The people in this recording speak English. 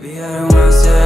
Baby, I don't wanna say